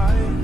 I